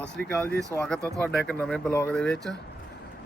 ਸਤਿ ਸ੍ਰੀ ਅਕਾਲ ਜੀ, ਸਵਾਗਤ ਹੈ ਤੁਹਾਡਾ ਇੱਕ ਨਵੇਂ ਬਲੌਗ ਦੇ ਵਿੱਚ।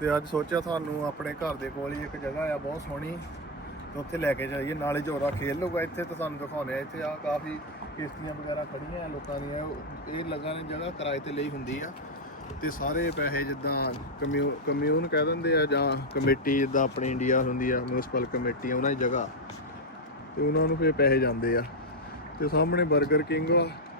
ਤੇ ਅੱਜ ਸੋਚਿਆ ਤੁਹਾਨੂੰ ਆਪਣੇ ਘਰ ਦੇ ਕੋਲ ਹੀ ਇੱਕ ਜਗ੍ਹਾ ਆ, ਬਹੁਤ ਸੋਹਣੀ। ਤੇ ਉੱਥੇ ਲੈ ਕੇ ਜਾਈਏ, ਨਾਲੇ ਜੋਰਾ ਖੇਲ ਲੂਗਾ ਇੱਥੇ, ਤਾਂ ਤੁਹਾਨੂੰ ਦਿਖਾਉਣੇ ਆ। ਇੱਥੇ ਆ ਕਾਫੀ ਕਿਸ਼ਤੀਆਂ ਵਗੈਰਾ ਖੜੀਆਂ ਆ ਲੋਕਾਂ ਦੀਆਂ। ਇਹ ਲੱਗਾ ਨੇ ਜਗ੍ਹਾ ਕਿਰਾਏ ਤੇ ਲਈ ਹੁੰਦੀ ਆ। ਤੇ ਸਾਰੇ ਪੈਸੇ ਜਿੱਦਾਂ ਕਮਿਊ, ਕਮਿਊਨ ਕਹਿ ਦਿੰਦੇ ਆ, ਜਾਂ ਕਮੇਟੀ ਜਿੱਦਾਂ ਆਪਣੀ ਇੰਡੀਆ ਹੁੰਦੀ ਆ, ਮਿਊਨਿਸਪਲ ਕਮੇਟੀ ਉਹਨਾਂ ਦੀ ਜਗ੍ਹਾ। ਤੇ ਉਹਨਾਂ ਨੂੰ ਫਿਰ ਪੈਸੇ ਜਾਂਦੇ ਆ। ਤੇ ਸਾਹਮਣੇ 버ਗਰ ਕਿੰਗ ਆ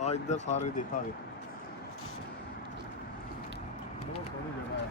ਆ ਇੱਧਰ ਸਾਰੇ ਦੇਖਾਂਗੇ। ਬਹੁਤ ਸੋਹਣੀ ਜਗ੍ਹਾ ਹੈ?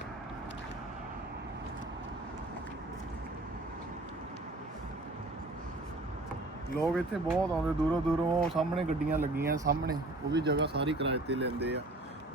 ਲੋਕ ਇੱਥੇ ਬਹੁਤ ਆਉਂਦੇ ਦੂਰੋਂ ਦੂਰੋਂ ਉਹ ਸਾਹਮਣੇ ਗੱਡੀਆਂ ਲੱਗੀਆਂ ਸਾਹਮਣੇ। ਉਹ ਵੀ ਜਗ੍ਹਾ ਸਾਰੀ ਕਿਰਾਏ ਤੇ ਲੈਂਦੇ ਆ।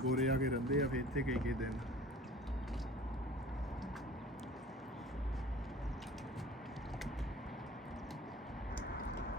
ਗੋਰੇ ਆ ਕੇ ਰਹਿੰਦੇ ਆ ਫਿਰ ਇੱਥੇ ਕਈ ਕਈ ਦਿਨ।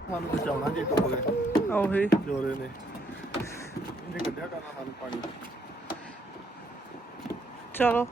ਸਾਨੂੰ ਬਚਾਉਣਾ ਜੇ ਟੁੱਟ ਗਏ ਉਹੀ ਜੋਰੇ ਨੇ। ਇਹਨੇ ਕੱਢਿਆ ਕਰਨਾ ਸਾਨੂੰ ਪਾਣੀ। ਚਲੋ।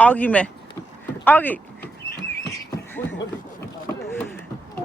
ਆ ਗਈ ਮੈਂ। ਆ ਗਈ।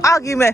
ਆ ਗਈ ਮੈਂ।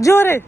ਜੋਰੇ।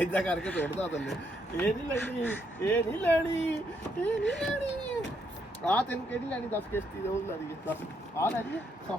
ਐਦਾਂ ਕਰਕੇ ਤੋੜਦਾ ਥੱਲੇ। ਇਹ ਨਹੀਂ ਲੈਣੀ, ਇਹ ਨਹੀਂ ਲੈਣੀ, ਇਹ ਨਹੀਂ ਲੈਣੀ। ਆ ਤੈਨੂੰ ਕਿਹੜੀ ਲੈਣੀ? ਦੱਸ ਕਿਸ਼ਤੀ ਦੇ ਉਹ ਲੈ ਲਈਏ ਦੱਸ। ਆ ਲੈ ਲਈਏ। ਹਾਂ।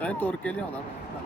ਐ ਤੋੜ ਕੇ ਲਿਆਉਂਦਾ ਮੈਂ।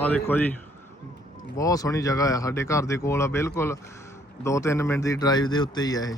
ਆ ਦੇਖੋ ਜੀ। ਬਹੁਤ ਸੋਹਣੀ ਜਗ੍ਹਾ ਆ, ਸਾਡੇ ਘਰ ਦੇ ਕੋਲ ਆ, ਬਿਲਕੁਲ 2-3 ਮਿੰਟ ਦੀ ਡਰਾਈਵ ਦੇ ਉੱਤੇ ਹੀ ਆ ਇਹ।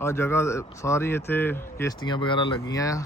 ਆ ਜਗ੍ਹਾ, ਸਾਰੀ ਇੱਥੇ ਕਿਸ਼ਤੀਆਂ ਵਗੈਰਾ ਲੱਗੀਆਂ ਆ।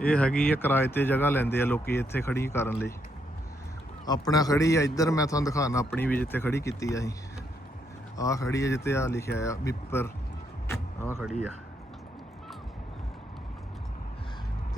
ਇਹ ਹੈਗੀ ਆ ਕਿਰਾਏ ਤੇ ਜਗ੍ਹਾ ਲੈਂਦੇ ਆ ਲੋਕੀ ਇੱਥੇ ਖੜੀ ਕਰਨ ਲਈ। ਆਪਣਾ ਖੜੀ ਆ, ਇੱਧਰ ਮੈਂ ਤੁਹਾਨੂੰ ਦਿਖਾਣਾ ਆਪਣੀ ਵੀ ਜਿੱਥੇ ਖੜੀ ਕੀਤੀ ਆ ਅਸੀਂ। ਆ ਖੜੀ ਆ ਜਿੱਥੇ ਆ ਲਿਖਿਆ ਆ, ਵਿਪਰ। ਆ ਖੜੀ ਆ।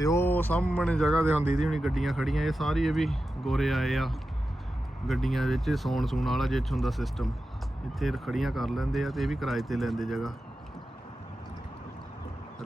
ਤੇ ਉਹ ਸਾਹਮਣੇ ਜਗ੍ਹਾ ਤੇ ਹੁੰਦੀ ਦੀ ਹੁਣੀ ਗੱਡੀਆਂ ਖੜੀਆਂ, ਇਹ ਸਾਰੀ ਇਹ ਵੀ ਗੋਰੇ ਆਏ ਆ। ਗੱਡੀਆਂ ਵਿੱਚ ਸੌਣ ਸੂਣ ਵਾਲਾ ਜਿੱਚ ਹੁੰਦਾ ਸਿਸਟਮ ਇੱਥੇ ਖੜੀਆਂ ਕਰ ਲੈਂਦੇ ਆ ਤੇ ਇਹ ਵੀ ਕਿਰਾਏ ਤੇ ਲੈਂਦੇ ਜਗ੍ਹਾ।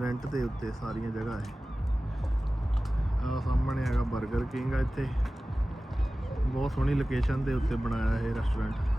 ਰੈਂਟ ਦੇ ਉੱਤੇ ਸਾਰੀਆਂ ਜਗ੍ਹਾ ਹੈ ਆ ਸਾਹਮਣੇ ਹੈਗਾ 버ਗਰ ਕਿੰਗ ਆ ਇੱਥੇ। ਬਹੁਤ ਸੋਹਣੀ ਲੋਕੇਸ਼ਨ ਦੇ ਉੱਤੇ ਬਣਾਇਆ ਇਹ ਰੈਸਟੋਰੈਂਟ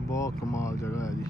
ਬਹੁਤ ਕਮਾਲ ਜਗ੍ਹਾ ਹੈ ਜੀ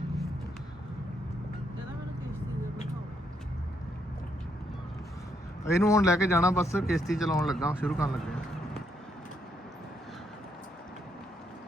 ਇਹਨੂੰ ਹੁਣ ਲੈ ਕੇ ਜਾਣਾ ਬਸ ਕਿਸ਼ਤੀ ਚਲਾਉਣ ਲੱਗਾ ਸ਼ੁਰੂ ਕਰਨ ਲੱਗੇ ਹਾਂ।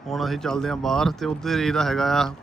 ਹੁਣ ਅਸੀਂ ਚੱਲਦੇ ਆਂ ਬਾਹਰ ਤੇ ਉੱਧਰ ਇਹਦਾ ਹੈਗਾ ਆ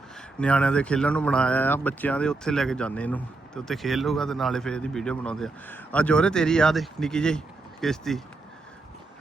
ਨਿਆਣਿਆਂ ਦੇ ਖੇਲਣ ਨੂੰ ਬਣਾਇਆ ਆ ਬੱਚਿਆਂ ਦੇ ਉੱਥੇ ਲੈ ਕੇ ਜਾਂਦੇ ਇਹਨੂੰ ਤੇ ਉੱਥੇ ਖੇਲ ਲੂਗਾ ਤੇ ਨਾਲੇ ਫੇਰ ਇਹਦੀ ਵੀਡੀਓ ਬਣਾਉਂਦੇ ਆ। ਆ ਜੋਰੇ ਤੇਰੀ ਆ ਦੇ ਨਿੱਕੀ ਜਿਹੀ ਕਿਸ਼ਤੀ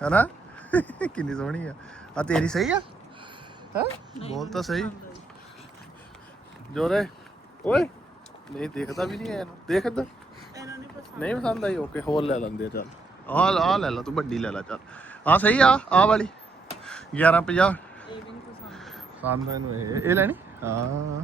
ਹੈਨਾ? ਕਿੰਨੀ ਸੋਹਣੀ ਆ। ਆ ਤੇਰੀ ਸਹੀ ਆ? ਹੈ? ਬੋਲ ਤਾਂ ਸਹੀ। ਜੋਰੇ ਓਏ ਨਹੀਂ ਦੇਖਦਾ ਵੀ ਨਹੀਂ ਐ ਇਹਨੂੰ। ਦੇਖ ਇੱਧਰ। ਨਹੀਂ ਪਸੰਦ ਆਈ ਓਕੇ ਹੋਰ ਲੈ ਲੈਂਦੇ ਆ ਚੱਲ। ਆਹ ਆ ਲੈ ਲੈ ਤੂੰ ਵੱਡੀ ਲੈ ਲੈ ਚੱਲ। ਆ ਸਹੀ ਆ ਆ ਵਾਲੀ। 1150 ਪਸੰਦ ਮੈਨੂੰ ਇਹ ਇਹ ਲੈਣੀ? ਹਾਂ।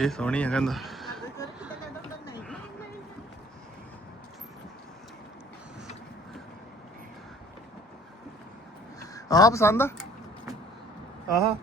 ਇਹ ਸੋਹਣੀ ਹੈ ਕਹਿੰਦਾ। ਆ ਪਸੰਦ ਆ? ਆਹ।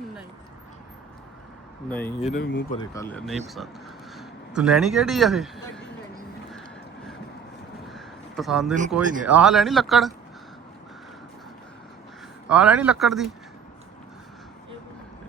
ਨਹੀਂ। ਨਹੀਂ ਇਹਨੇ ਵੀ ਮੂੰਹ ਪਰੇ ਕਰ ਲਿਆ ਨਹੀਂ ਪਸੰਦ। ਤੂੰ ਲੈਣੀ ਕਿਹੜੀ ਆ ਫੇ ਪਸੰਦ ਇਹਨੂੰ ਕੋਈ ਨਹੀਂ। ਆਹ ਲੈਣੀ ਲੱਕੜ। ਆਹ ਲੈਣੀ ਲੱਕੜ ਦੀ।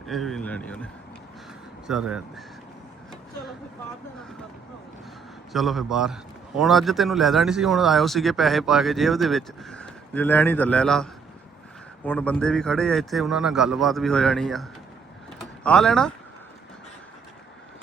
ਇਹ ਵੀ ਲੈਣੀ ਉਹਨੇ। ਚੱਲ ਰਹਿਣ ਚਲੋ ਫੇ ਬਾਹਰ। ਹੁਣ ਅੱਜ ਤੈਨੂੰ ਲੈ ਲੈਣੀ ਸੀ, ਹੁਣ ਆਇਓ ਸੀਗੇ ਪੈਸੇ ਪਾ ਕੇ ਜੇਬ ਦੇ ਵਿੱਚ। ਜੇ ਲੈਣੀ ਤਾਂ ਲੈ ਲਾ। ਹੁਣ ਬੰਦੇ ਵੀ ਖੜੇ ਆ ਇੱਥੇ, ਉਹਨਾਂ ਨਾਲ ਗੱਲਬਾਤ ਵੀ ਹੋ ਜਾਣੀ ਆ। ਆ ਲੈਣਾ।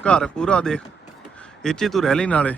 ਘਰ ਪੂਰਾ ਦੇਖ। ਇਹ 'ਚ ਹੀ ਤੂੰ ਰਹਿ ਲਈ ਨਾਲੇ।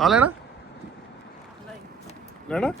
ਆ ਲੈਣਾ? ਨਹੀਂ ਲੈਣਾ?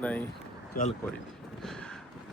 ਨਹੀਂ ਚੱਲ ਕੋਈ ਨਹੀਂ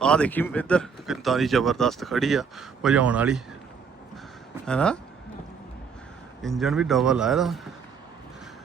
ਆ ਦੇਖੀ ਇੱਧਰ ਕਿੰਨਾ ਦੀ ਜ਼ਬਰਦਸਤ ਖੜੀ ਆ ਭਜਾਉਣ ਵਾਲੀ। ਹੈਨਾ? ਇੰਜਨ ਵੀ ਡਬਲ ਆ ਇਹਦਾ।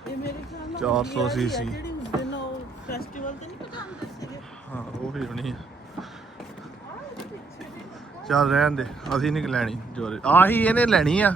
ਇਹ ਮੇਰੇ ਖਿਆਲ ਨਾਲ 400 ਹੁੰਦੀ ਆ cc ਜਿਹੜੀ ਉਸ ਦਿਨ ਉਹ ਫੈਸਟੀਵਲ ਤੇ ਨਹੀਂ ਪਕਾਉਂਦੇ ਸੀਗੇ। ਹਾਂ ਉਹ ਵੀ ਹੋਣੀ ਆ। ਚੱਲ ਰਹਿਣ ਦੇ ਅਸੀਂ ਨਹੀਂ ਲੈਣੀ ਜੋਰੇ ਆਹੀ ਇਹਨੇ ਲੈਣੀ ਆ।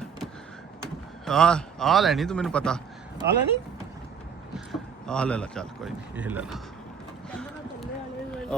ਆ ਆ ਲੈਣੀ ਤੂੰ ਮੈਨੂੰ ਪਤਾ। ਆ ਲੈਣੀ? ਆ ਲੈ ਲੈ ਚੱਲ ਕੋਈ ਨਹੀਂ ਇਹ ਲੈ ਲੈ।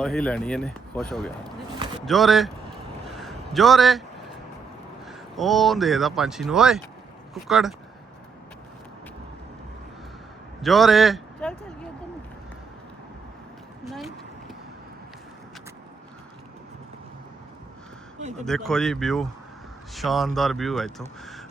ਆਹੀ ਲੈਣੀ ਇਹਨੇ ਖੁਸ਼ ਹੋ ਗਿਆ। ਜੋਰੇ ਜੋਰੇ ਉਹ ਦੇਖਦਾ ਪੰਛੀ ਨੂੰ ਓਏ ਕੁੱਕੜ। ਜੋਰੇ ਚੱਲ ਚੱਲ ਗਿਆ ਉਧਰ ਨੂੰ। ਨਹੀਂ। ਦੇਖੋ ਜੀ ਵਿਊ ਸ਼ਾਨਦਾਰ ਵਿਊ ਹੈ ਇੱਥੋਂ।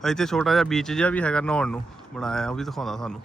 ਇੱਥੇ ਛੋਟਾ ਜਿਹਾ ਬੀਚ ਜਿਹਾ ਵੀ ਹੈਗਾ ਨਹਾਉਣ ਨੂੰ, ਬਣਾਇਆ, ਉਹ ਵੀ ਦਿਖਾਉਂਦਾ ਸਾਨੂੰ।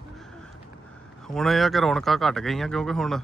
ਹੁਣ ਇਹ ਆ ਕਿ ਰੌਣਕਾਂ ਘਟ ਗਈਆਂ, ਕਿਉਂਕਿ ਹੁਣ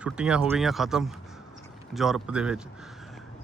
ਛੁੱਟੀਆਂ ਹੋ ਗਈਆਂ ਖਤਮ ਯੂਰਪ ਦੇ ਵਿੱਚ।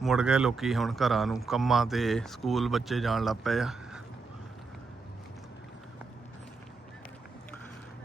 ਮੁੜ ਗਏ ਲੋਕੀ ਹੁਣ ਘਰਾਂ ਨੂੰ, ਕੰਮਾਂ ਤੇ, ਸਕੂਲ ਬੱਚੇ ਜਾਣ ਲੱਗ ਪਏ ਆ।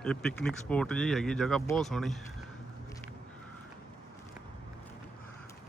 ਇਹ ਪਿਕਨਿਕ ਸਪੋਟ ਜੀ ਹੈਗੀ, ਜਗ੍ਹਾ ਬਹੁਤ ਸੋਹਣੀ।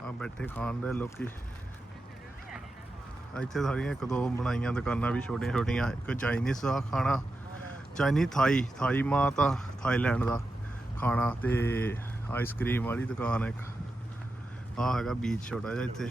ਆ ਬੈਠੇ ਖਾਣ ਦੇ ਲੋਕੀ। ਇੱਥੇ ਸਾਰੀਆਂ ਇੱਕ ਦੋ ਬਣਾਈਆਂ ਦੁਕਾਨਾਂ ਵੀ ਛੋਟੀਆਂ ਛੋਟੀਆਂ, ਇੱਕ ਚਾਈਨੀਜ਼ ਦਾ ਖਾਣਾ ਚਾਈਨੀ ਥਾਈ ਥਾਈ ਮਾਂ ਤਾਂ ਥਾਈਲੈਂਡ ਦਾ ਖਾਣਾ ਤੇ ਆਈਸਕ੍ਰੀਮ ਵਾਲੀ ਦੁਕਾਨ ਇੱਕ। ਆ ਹੈਗਾ ਬੀਚ ਛੋਟਾ ਜਿਹਾ ਇੱਥੇ।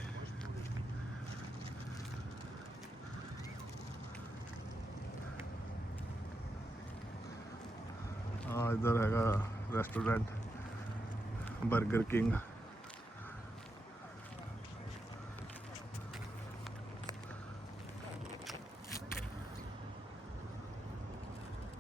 ਆ ਇਧਰ ਹੈਗਾ ਰੈਸਟੋਰੈਂਟ 버ਗਰ ਕਿੰਗ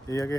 ਇਹ ਹੈ ਕਿ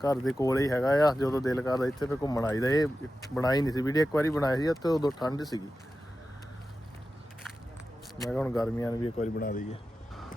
ਘਰ ਦੇ ਕੋਲ ਹੀ ਹੈਗਾ ਆ, ਜਦੋਂ ਦਿਲ ਕਰਦਾ ਇੱਥੇ ਫੇ ਘੁੰਮਣ ਆਈਦਾ। ਇਹ ਬਣਾਈ ਨਹੀਂ ਸੀ, ਵੀਡੀਓ ਇੱਕ ਵਾਰੀ ਬਣਾਈ ਸੀ ਤੇ ਉਦੋਂ ਠੰਡ ਸੀਗੀ। ਮੈਂ ਕਿਹਾ ਹੁਣ ਗਰਮੀਆਂ ਨੂੰ ਵੀ ਇੱਕ ਵਾਰੀ ਬਣਾ ਦਈਏ।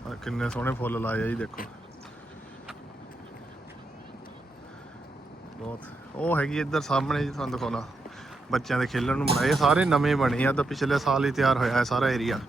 ਆਹ ਕਿੰਨੇ ਸੋਹਣੇ ਫੁੱਲ ਲਾਏ ਆ ਜੀ, ਦੇਖੋ। ਬਹੁਤ। ਉਹ ਹੈਗੀ ਇੱਧਰ ਸਾਹਮਣੇ ਜੀ, ਤੁਹਾਨੂੰ ਦਿਖਾਉਣਾ। ਬੱਚਿਆਂ ਦੇ ਖੇਲਣ ਨੂੰ ਬਣਾਏ ਸਾਰੇ ਨਵੇਂ ਬਣੇ ਆ, ਤਾਂ ਪਿਛਲੇ ਸਾਲ ਹੀ ਤਿਆਰ ਹੋਇਆ ਹੈ ਸਾਰਾ ਏਰੀਆ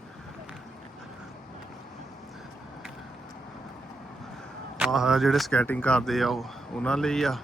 ਆਹ ਜਿਹੜੇ ਸਕੇਟਿੰਗ ਕਰਦੇ ਆ ਉਹ, ਉਹਨਾਂ ਲਈ ਆ।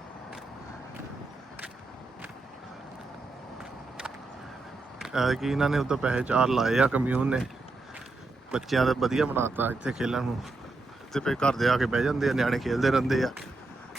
ਕਿ ਇਹਨਾਂ ਨੇ ਉਦੋਂ ਪੈਸੇ ਚਾਰ ਲਾਏ ਆ ਕਮਿਊਨ ਨੇ। ਬੱਚਿਆਂ ਦਾ ਵਧੀਆ ਬਣਾਤਾ ਇੱਥੇ ਖੇਲਣ ਨੂੰ। ਤੇ ਫੇ ਘਰ ਦੇ ਆ ਕੇ ਬਹਿ ਜਾਂਦੇ ਆ, ਨਿਆਣੇ ਖੇਲਦੇ ਰਹਿੰਦੇ ਆ।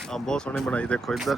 ਆ ਬਹੁਤ ਸੋਹਣੀ ਬਣਾਈ ਦੇਖੋ ਇੱਧਰ।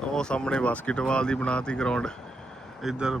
ਉਹ ਸਾਹਮਣੇ ਬਾਸਕਟਬਾਲ ਦੀ ਬਣਾਤੀ ਗਰਾਊਂਡ ਇੱਧਰ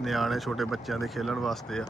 ਨਿਆਣੇ ਛੋਟੇ ਬੱਚਿਆਂ ਦੇ ਖੇਲਣ ਵਾਸਤੇ ਆ।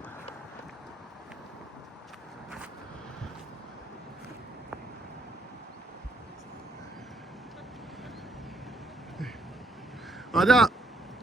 ਆ ਜਾ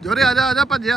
ਜੋਰੇ ਆ ਜਾ ਆ ਜਾ ਭੱਜਿਆ।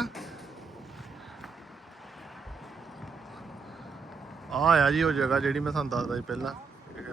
ਆ ਆ ਜੀ ਉਹ ਜਗ੍ਹਾ ਜਿਹੜੀ ਮੈਂ ਤੁਹਾਨੂੰ ਦੱਸਦਾ ਸੀ ਪਹਿਲਾਂ।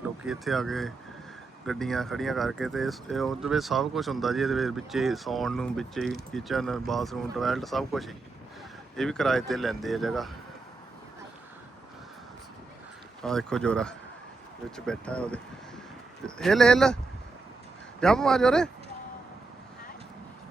ਲੋਕੀ ਇੱਥੇ ਆ ਕੇ ਗੱਡੀਆਂ ਖੜੀਆਂ ਕਰਕੇ ਤੇ ਉਹਦੇ ਵਿੱਚ ਸਭ ਕੁਝ ਹੁੰਦਾ ਜੀ, ਇਹਦੇ ਵਿੱਚ ਵਿੱਚੇ ਸੌਣ ਨੂੰ, ਵਿੱਚੇ ਕਿਚਨ ਬਾਥਰੂਮ ਟਾਇਲਟ ਸਭ ਕੁਝ ਹੀ। ਇਹ ਵੀ ਕਿਰਾਏ ਤੇ ਲੈਂਦੇ ਆ ਜਗ੍ਹਾ। ਆ ਦੇਖੋ ਜੋਰਾ, ਵਿੱਚ ਬੈਠਾ ਹੈ ਉਹਦੇ। ਹਿਲ ਹਿਲ। ਜੰਮ ਮਾਰ ਜੋਰੇ।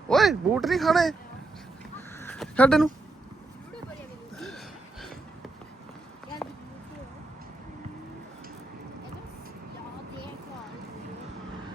ਓਏ, ਬੂਟ ਨਹੀਂ ਖਾਣੇ? ਛੱਡ ਨੂੰ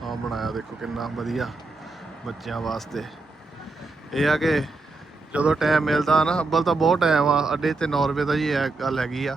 ਆ ਬਣਾਇਆ ਦੇਖੋ ਕਿੰਨਾ ਵਧੀਆ ਬੱਚਿਆਂ ਵਾਸਤੇ। ਇਹ ਆ ਕਿ ਜਦੋਂ ਟਾਈਮ ਮਿਲਦਾ ਨਾ, ਅੱਬਲ ਤਾਂ ਬਹੁਤ ਟਾਈਮ ਆ, ਅੱਡੇ ਤੇ ਨਾਰਵੇ ਦਾ ਜੀ ਇਹ ਗੱਲ ਹੈਗੀ ਆ।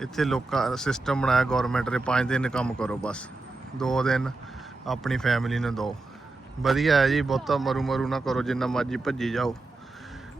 ਇੱਥੇ ਲੋਕਾਂ ਸਿਸਟਮ ਬਣਾਇਆ ਗਵਰਨਮੈਂਟ ਨੇ 5 ਦਿਨ ਕੰਮ ਕਰੋ ਬਸ। 2 ਦਿਨ ਆਪਣੀ ਫੈਮਿਲੀ ਨੂੰ ਦਿਓ। ਵਧੀਆ ਹੈ ਜੀ, ਬਹੁਤਾ ਮਰੂ ਮਰੂ ਨਾ ਕਰੋ, ਜਿੰਨਾ ਮਰਜ਼ੀ ਭੱਜੀ ਜਾਓ।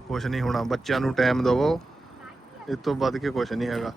ਕੁਛ ਨਹੀਂ ਹੋਣਾ, ਬੱਚਿਆਂ ਨੂੰ ਟਾਈਮ ਦਿਵੋ। ਇਸ ਤੋਂ ਵੱਧ ਕੇ ਕੁਛ ਨਹੀਂ ਹੈਗਾ।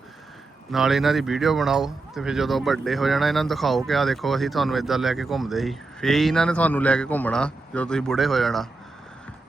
ਨਾਲ ਇਹਨਾਂ ਦੀ ਵੀਡੀਓ ਬਣਾਓ, ਤੇ ਫਿਰ ਜਦੋਂ ਵੱਡੇ ਹੋ ਜਾਣਾ, ਇਹਨਾਂ ਨੂੰ ਦਿਖਾਓ ਕਿ ਆ ਦੇਖੋ, ਅਸੀਂ ਤੁਹਾਨੂੰ ਇਦਾਂ ਲੈ ਕੇ ਘੁੰਮਦੇ ਸੀ। ਫੇਰ ਹੀ ਇਹਨਾਂ ਨੇ ਤੁਹਾਨੂੰ ਲੈ ਕੇ ਘੁੰਮਣਾ, ਜਦੋਂ ਤੁਸੀਂ ਬੁੜੇ ਹੋ ਜਾਣਾ।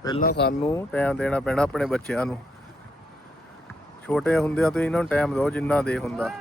ਪਹਿਲਾਂ ਸਾਨੂੰ ਟਾਈਮ ਦੇਣਾ ਪੈਣਾ ਆਪਣੇ ਬੱਚਿਆਂ ਨੂੰ। ਛੋਟੇ ਹੁੰਦਿਆਂ ਤੋਂ ਇਹਨਾਂ ਨੂੰ ਟਾਈਮ ਦਿਓ ਜਿੰਨਾ ਦੇ ਹੁੰਦਾ।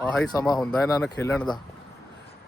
ਆਹੀ ਸਮਾਂ ਹੁੰਦਾ ਇਹਨਾਂ ਨੂੰ ਖੇਲਣ ਦਾ।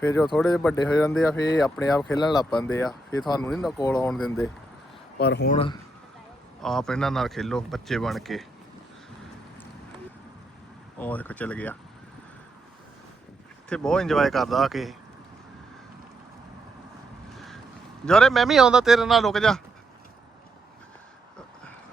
ਫਿਰ ਜੋ ਥੋੜੇ ਜਿਹੇ ਵੱਡੇ ਹੋ ਜਾਂਦੇ ਆ, ਫਿਰ ਆਪਣੇ ਆਪ ਖੇਲਣ ਲੱਗ ਪੈਂਦੇ ਆ, ਫਿਰ ਤੁਹਾਨੂੰ ਨਹੀਂ ਕੋਲ ਆਉਣ ਦਿੰਦੇ। ਪਰ ਹੁਣ ਆਪ ਇਹਨਾਂ ਨਾਲ ਖੇਲੋ, ਬੱਚੇ ਬਣ ਕੇ। ਉਹ ਦੇਖੋ ਚੱਲ ਗਿਆ। ਇੱਥੇ ਬਹੁਤ ਇੰਜੋਏ ਕਰਦਾ ਆ ਕੇ। ਜਰੇ, ਮੈਂ ਵੀ ਆਉਂਦਾ, ਤੇਰੇ ਨਾਲ ਰੁਕ ਜਾ।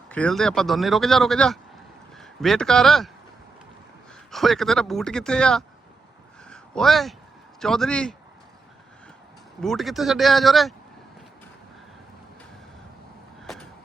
ਖੇਲਦੇ ਆਪਾਂ ਦੋਨੇ, ਰੁਕ ਜਾ ਰੁਕ ਜਾ। ਵੇਟ ਕਰ। ਓਏ, ਇੱਕ ਤੇਰਾ ਬੂਟ ਕਿੱਥੇ ਆ? ਓਏ ਚੌਧਰੀ, ਬੂਟ ਕਿੱਥੇ ਛੱਡਿਆ ਜੋਰੇ?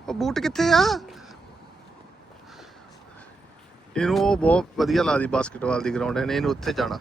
ਉਹ ਬੂਟ ਕਿੱਥੇ ਆ? ਇਹਨੂੰ ਉਹ ਬਹੁਤ ਵਧੀਆ ਲੱਗਦੀ ਬਾਸਕਟਬਾਲ ਦੀ ਗਰਾਊਂਡ ਇਹਨੇ ਇਹਨੂੰ ਉੱਥੇ ਜਾਣਾ।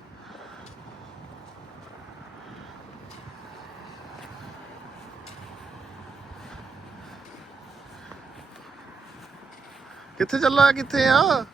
ਕਿੱਥੇ ਚੱਲਾ ਕਿੱਥੇ ਆ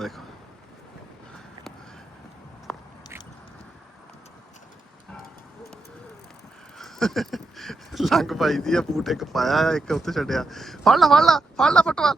ਦੇਖੋ ਲੰਗ ਪਾਈ ਦੀ ਆ, ਬੂਟ ਇੱਕ ਪਾਇਆ ਇੱਕ ਉੱਥੇ ਛੱਡਿਆ। ਫੜ ਲਾ ਫੜ ਲਾ ਫੜ ਲਾ ਫੁੱਟਬਾਲ।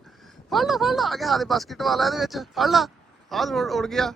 ਫੜ ਲਾ ਫੜ ਲਾ। ਆ ਗਿਆ ਦੇ ਬਾਸਕਟਬਾਲ ਆ ਇਹਦੇ ਵਿੱਚ। ਫੜ ਲਾ। ਆਹ ਉੜ ਗਿਆ।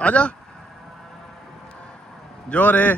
ਆ ਜਾ। ਜੋਰੇ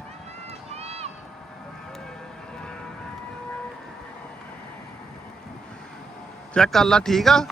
ਚੈੱਕ ਕਰ ਲਾ, ਠੀਕ ਆ?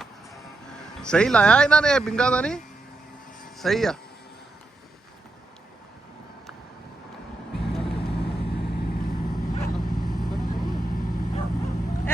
ਸਹੀ ਲਾਇਆ ਇਹਨਾਂ ਨੇ, ਬਿੰਗਾ ਦਾ ਨਹੀਂ? ਸਹੀ ਆ।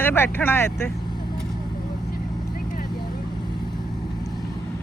ਇਹਨੇ ਬੈਠਣਾ ਹੈ ਇੱਥੇ।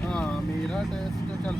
ਹਾਂ ਮੇਰਾ ਟੈਸਟ ਚੱਲ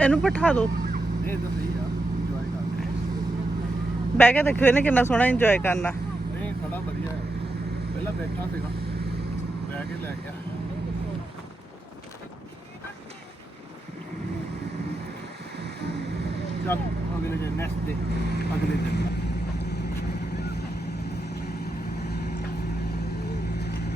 ਇਹਨੂੰ ਬਿਠਾ ਦਿਓ ਇਹ ਤਾਂ ਸਹੀ ਆ ਇੰਜੋਏ ਕਰ ਬਹਿ ਕੇ ਦੇਖੋ ਇਹਨੇ ਕਿੰਨਾ ਸੋਹਣਾ ਇੰਜੋਏ ਕਰਨਾ। ਨਹੀਂ ਖੜਾ ਵਧੀਆ ਹੈ। ਪਹਿਲਾਂ ਬੈਠਾ ਸੀਗਾ। ਬਹਿ ਕੇ ਲੈ ਗਿਆ। ਚੱਲ ਅਗਲੇ ਦੇ ਨੈਕਸਟ ਦੇ ਅਗਲੇ ਦਿਨ।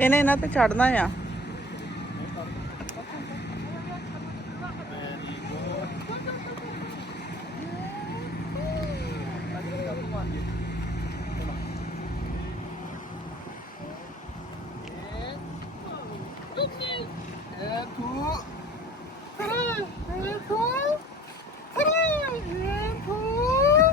ਇਹਨੇ ਇਹਨਾਂ ਤੇ ਚੜਨਾ ਆ।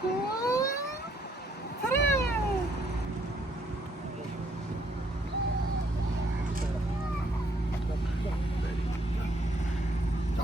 ਚੱਲ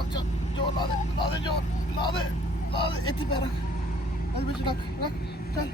ਚੱਲ ਜੋ ਲਾ ਦੇ ਲਾ ਦੇ ਜੋ ਲਾ ਦੇ ਲਾ ਦੇ ਇੱਥੇ ਪੈਰ ਰੱਖ ਇਹਦੇ ਵਿੱਚ ਰੱਖ ਰੱਖ ਚੱਲ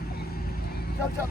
ਚੱਲ ਚੱਲ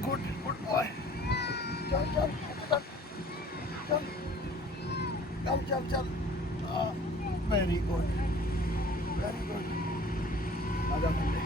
ਗੁੱਡ ਗੁੱਡ ਬॉय ਚੱਲ ਚੱਲ ਇੱਥੇ ਤੱਕ ਚੱਲ ਚੱਲ ਚੱਲ ਚੱਲ ਵੈਰੀ ਗੁੱਡ ਵੈਰੀ ਗੁੱਡ ਆ ਜਾ ਮੁੰਡੇ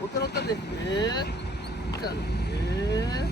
ਉੱਧਰ ਉੱਧਰ ਦੇਖ ਇਹ ਚੱਲ ਇਹ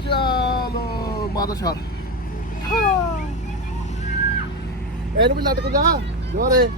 ਚਲੋ ਮਾਤਾ ਛਾੜ ਇਹਨੂੰ ਵੀ ਲਟਕ ਜਾ ਜੋਰੇ।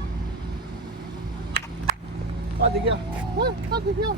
ਭੱਜ ਗਿਆ। ਓਏ, ਭੱਜ ਗਿਆ।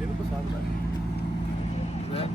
ਇਹਨੂੰ ਪਸੰਦ ਆ। ਮੈਂ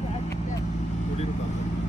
ਕੁੜੀ ਨੂੰ ਕਰ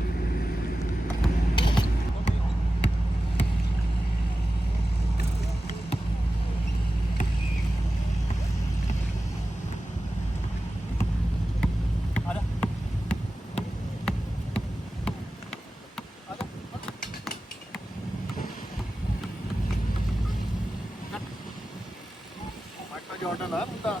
ਮਾਈਕਲ ਜਾਰਡਨ ਆ ਮੁੰਡਾ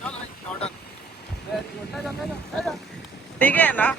ਚੱਲ ਜਾਰਡਨ ਵੈਰੀ ਗੁੱਡ ਲੈ ਜਾ ਲੈ ਜਾ ਲੈ ਜਾ ਠੀਕ ਹੈ ਨਾ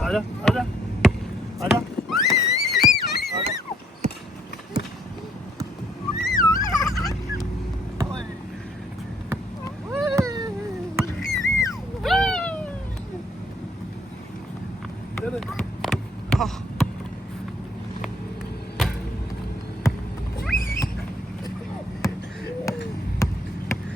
ਆ ਜਾ ਆ ਜਾ ਆ ਜਾ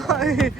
ਹਾਏ।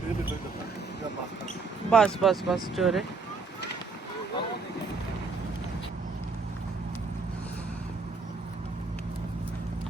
ਇਹ ਵੀ ਕੋਈ ਦੱਸਾਂ ਜਾਂ ਬਸ ਕਰ ਬਸ ਬਸ ਬਸ ਚੋਰੇ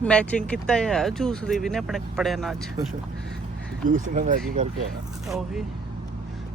ਮੈਚਿੰਗ ਕੀਤਾ ਹੈ ਜੂਸ ਦੀ ਵੀ ਨੇ ਆਪਣੇ ਕੱਪੜਿਆਂ ਨਾਲ ਜੂਸ ਨਾਲ ਮੈਚਿੰਗ ਕਰਕੇ ਆਇਆ। ਉਹੀ।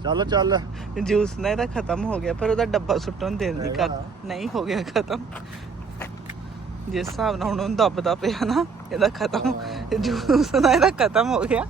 ਚੱਲ ਚੱਲ। ਜੂਸ ਨਾ ਇਹਦਾ ਖਤਮ ਹੋ ਗਿਆ ਪਰ ਉਹਦਾ ਡੱਬਾ ਸੁੱਟਣ ਦੇਣ ਦੀ ਕਰ। ਨਹੀਂ ਹੋ ਗਿਆ ਖਤਮ। ਜਿਸ ਹਿਸਾਬ ਨਾਲ ਹੁਣ ਉਹਨੂੰ ਦੱਬਦਾ ਪਿਆ ਨਾ ਇਹਦਾ ਖਤਮ। ਜੂਸ ਨਾ ਇਹਦਾ ਖਤਮ ਹੋ ਗਿਆ।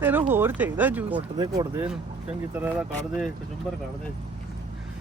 ਤੈਨੂੰ ਹੋਰ ਚਾਹੀਦਾ ਜੂਸ। ਘੁੱਟਦੇ ਘੁੱਟਦੇ ਇਹਨੂੰ। ਚੰਗੀ ਤਰ੍ਹਾਂ ਇਹਦਾ ਕੱਢ ਦੇ ਕਚੁੰਬਰ ਕੱਢ ਦੇ।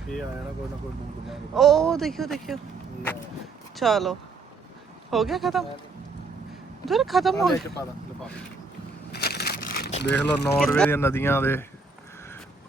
ਇਹ ਆ ਜਾਣਾ ਕੋਈ ਨਾ ਕੋਈ ਬੂੰਦ ਮਾਰ ਉਹ ਦੇਖਿਓ ਦੇਖਿਓ। ਚਲੋ। ਹੋ ਗਿਆ ਖਤਮ? ਜਰ ਖਤਮ ਹੋ ਗਿਆ। ਦੇਖ ਲਓ ਨਾਰਵੇ ਦੀਆਂ ਨਦੀਆਂ ਦੇ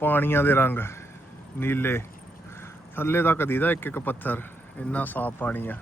ਪਾਣੀਆਂ ਦੇ ਰੰਗ ਨੀਲੇ। ਥੱਲੇ ਤੱਕ ਦੀਦਾ ਇੱਕ ਇੱਕ ਪੱਥਰ। ਇੰਨਾ ਸਾਫ਼ ਪਾਣੀ ਆ।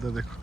ਇੱਧਰ ਦੇਖੋ।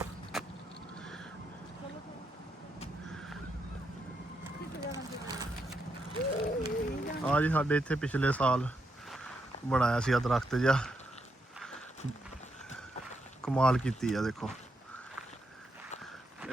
ਆ ਜੀ ਸਾਡੇ ਇੱਥੇ ਪਿਛਲੇ ਸਾਲ ਬਣਾਇਆ ਸੀ ਆ ਦਰਖਤ ਜਿਹਾ। ਕਮਾਲ ਕੀਤੀ ਆ ਦੇਖੋ।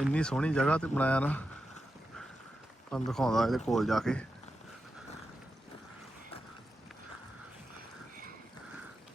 ਇੰਨੀ ਸੋਹਣੀ ਜਗ੍ਹਾ ਤੇ ਬਣਾਇਆ ਨਾ। ਤੁਹਾਨੂੰ ਦਿਖਾਉਂਦਾ ਇਹਦੇ ਕੋਲ ਜਾ ਕੇ।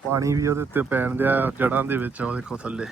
ਪਾਣੀ ਵੀ ਉਹਦੇ ਉੱਤੇ ਪੈਣ ਦਿਆ ਜੜਾਂ ਦੇ ਵਿੱਚ, ਉਹ ਦੇਖੋ ਥੱਲੇ।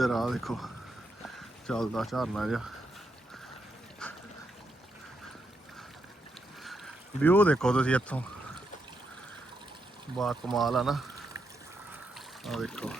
ਇੱਧਰ ਆ ਦੇਖੋ। ਚੱਲਦਾ ਝਰਨਾ ਜਿਹਾ। ਵਿਊ ਦੇਖੋ ਤੁਸੀਂ ਇੱਥੋਂ। ਬਾ ਕਮਾਲ ਆ ਨਾ। ਆ ਦੇਖੋ।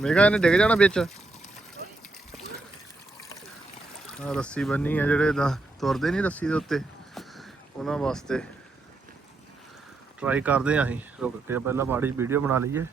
ਮੇਗਾ ਇਹਨੇ ਡਿੱਗ ਜਾਣਾ ਵਿੱਚ ਆ ਰੱਸੀ ਬੰਨੀ ਆ ਜਿਹੜੇ ਦਾ ਤੁਰਦੇ ਨਹੀਂ ਰੱਸੀ ਦੇ ਉੱਤੇ, ਉਹਨਾਂ ਵਾਸਤੇ ਟਰਾਈ ਕਰਦੇ ਆ ਅਸੀਂ। ਰੁਕ ਕੇ ਪਹਿਲਾਂ ਮਾੜੀ ਵੀਡੀਓ ਬਣਾ ਲਈਏ।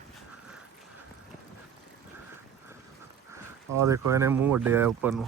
ਆ ਦੇਖੋ, ਇਹਨੇ ਮੂੰਹ ਅੱਡਿਆ ਉੱਪਰ ਨੂੰ।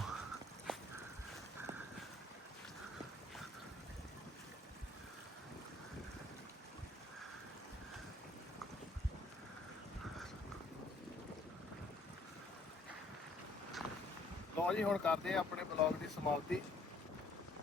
ਲੋ ਜੀ, ਹੁਣ ਕਰਦੇ ਆ ਆਪਣੇ ਬਲੌਗ ਦੀ ਸਮਾਪਤੀ।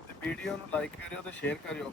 ਤੇ ਵੀਡੀਓ ਨੂੰ ਲਾਈਕ ਕਰਿਓ ਤੇ ਸ਼ੇਅਰ ਕਰਿਓ।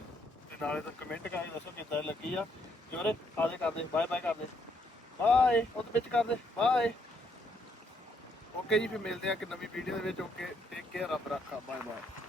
ਤੇ ਨਾਲੇ ਤਾਂ ਕਮੈਂਟ ਕਰਕੇ ਦੱਸੋ ਕਿੱਦਾਂ ਦੀ ਲੱਗੀ ਆ। ਜੋਰੇ ਆਦੇ ਕਰਦੇ ਬਾਏ ਬਾਏ ਕਰਦੇ। ਬਾਏ ਉਹਦੇ ਵਿੱਚ ਕਰਦੇ ਬਾਏ ਓਕੇ ਜੀ, ਫਿਰ ਮਿਲਦੇ ਆ ਕਿ ਨਵੀਂ ਵੀਡੀਓ ਦੇ ਵਿੱਚ। ਓਕੇ ਟੇਕ ਕੇਅਰ ਰੱਬ ਰੱਖਾ ਬਾਏ ਬਾਏ